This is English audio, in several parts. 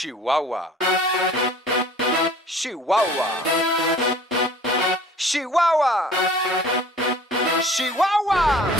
Chihuahua. Chihuahua. Chihuahua. Chihuahua.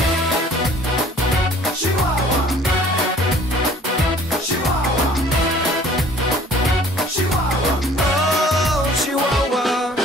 Chihuahua. Oh, Chihuahua.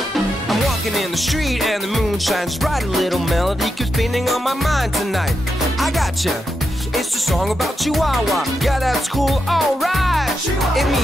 I'm walking in the street and the moon shines bright. A little melody keeps spinning on my mind tonight. I gotcha. It's a song about Chihuahua. Yeah, that's cool, alright.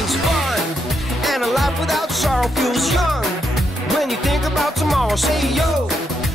Means fun. And a life without sorrow feels young. When you think about tomorrow, say yo.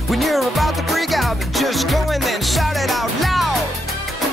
When you're about to freak out, just go and then shout it out loud.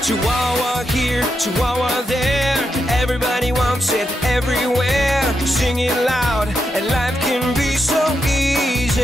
Chihuahua here, Chihuahua there. Everybody wants it everywhere. Sing it loud, and life can be so easy.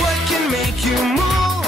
What can make you move?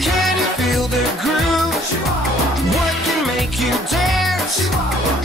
Can you feel the groove? What can make you dance? Oh,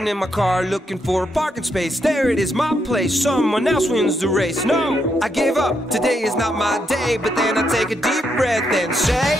driving in my car looking for a parking space. There it is, my place. Someone else wins the race. No, I give up. Today is not my day. But then I take a deep breath and say,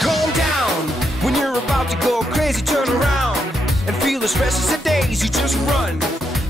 Calm down. When you're about to go crazy, turn around and feel as fresh as the days. You just run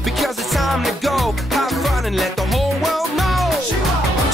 because it's time to go. Have fun and let the whole world know.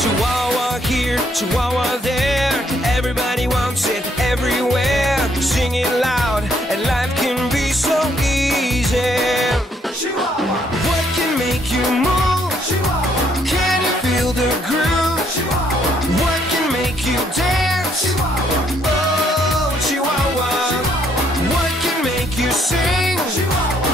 Chihuahua here, Chihuahua there. Everybody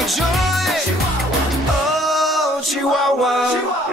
can bring you joy? Oh, Chihuahua.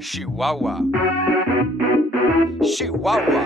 Chihuahua. Chihuahua.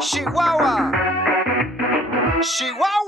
Chihuahua. Chihuahua.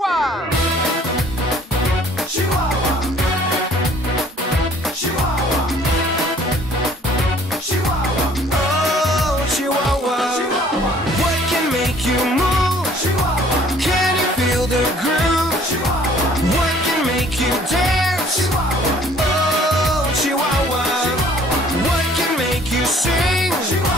see